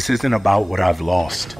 This isn't about what I've lost.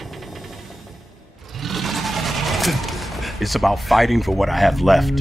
It's about fighting for what I have left.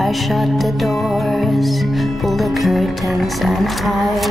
I shut the doors, pull the curtains and hide.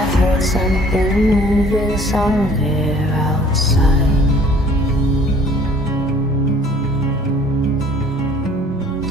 I heard something moving somewhere outside.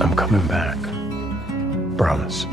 I'm coming back. Promise.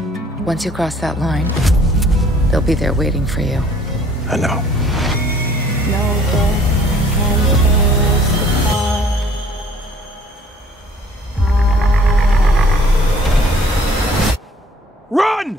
Once you cross that line, they'll be there waiting for you. I know. No death can tear us apart. Run!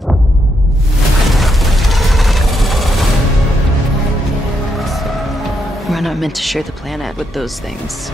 We're not meant to share the planet with those things.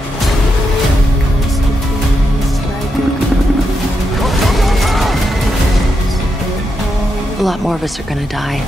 A lot more of us are gonna die.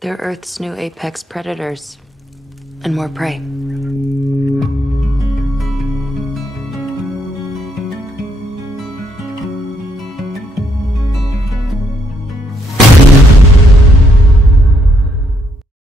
They're Earth's new apex predators. And more prey.